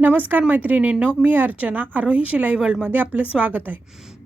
नमस्कार मैत्रिणींनो मी अर्चना. आरोही शिलाई वर्ल्डमध्ये आपलं स्वागत आहे.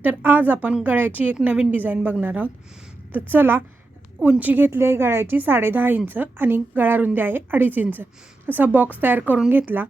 तर आज आपण गळ्याची एक नवीन डिझाईन बघणार आहोत. तर चला उंची घेतली आहे गळ्याची साडेदहा इंच आणि गळा रुंदी आहे अडीच इंच. असा बॉक्स तयार करून घेतला.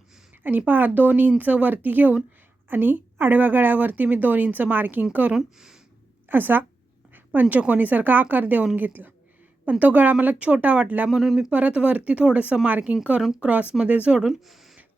आणि पहा दोन इंच वरती घेऊन आणि आडव्या गळ्यावरती मी दोन इंच मार्किंग करून असा पंचकोनीसारखा आकार देऊन घेतला. पण तो गळा मला छोटा वाटला म्हणून मी परत वरती थोडंसं मार्किंग करून क्रॉसमध्ये जोडून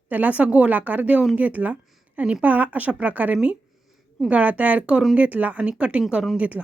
त्याला असा गोलाकार देऊन घेतला आणि पहा अशा प्रकारे मी गळा तयार करून घेतला आणि कटिंग करून घेतला.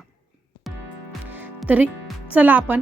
तरी चला आपण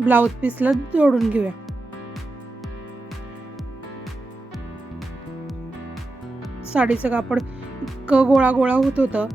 ब्लाऊज पीसला जोडून घेऊया. साडीचं कापड इतकं गोळा गोळा होत होतं.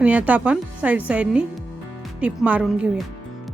आणि आता आपण साईड साईडनी टिप मारून घेऊया.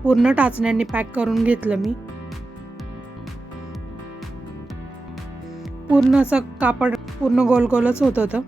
पूर्ण टाचण्यांनी पॅक करून घेतलं मी. पूर्ण असं कापड पूर्ण गोल गोलच होत होतं.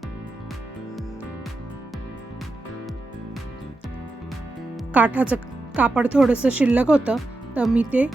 काठाचं कापड थोडंसं शिल्लक होतं तर मी ते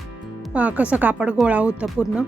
कसं कापड गोळा होतं पूर्ण.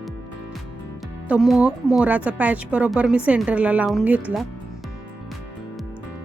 तो मो मोराचा पॅच बरोबर मी सेंटरला लावून घेतला.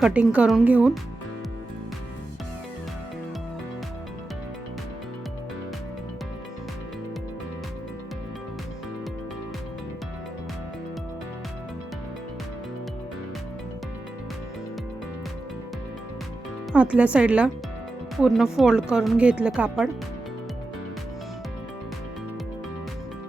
कटिंग करून घेऊन. आतल्या साईडला पूर्ण फोल्ड करून घेतलं कापड.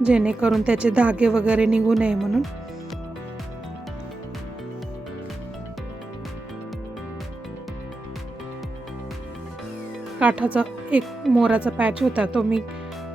जेणेकरून त्याचे धागे वगैरे निघू नये म्हणून. काठाचा एक मोराचा पॅच होता तो मी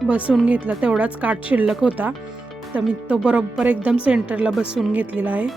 बसून घेतला. तेवढाच काठ शिल्लक होता तर मी तो बरोबर एकदम सेंटरला बसवून घेतलेला आहे.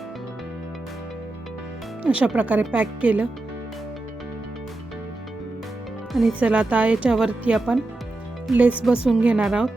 अशा प्रकारे पॅक केलं. आणि चला आता याच्यावरती आपण लेस बसवून घेणार आहोत.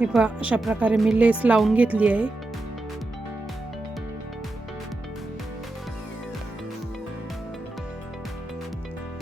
हे पहा अशा प्रकारे मी लेस लावून घेतली आहे.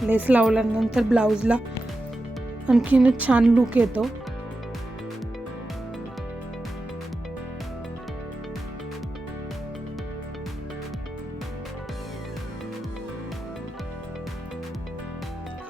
लेस लावल्यानंतर ब्लाऊजला आणखीनच छान लुक येतो.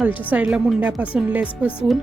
खालच्या साईडला मुंड्यापासून लेस बसवून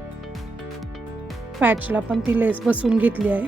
पॅचला पण ती लेस बसवून घेतली आहे.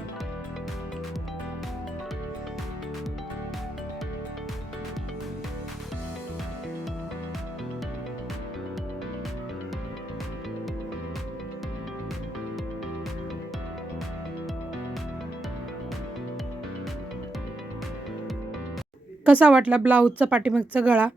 कसा वाटला ब्लाऊजचा पाठीमागचा गळा?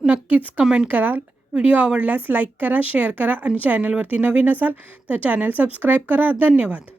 नक्कीच कमेंट करा. व्हिडिओ आवडल्यास लाईक करा शेअर करा आणि चॅनलवरती नवीन असाल तर चॅनल सबस्क्राईब करा. धन्यवाद.